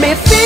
me feel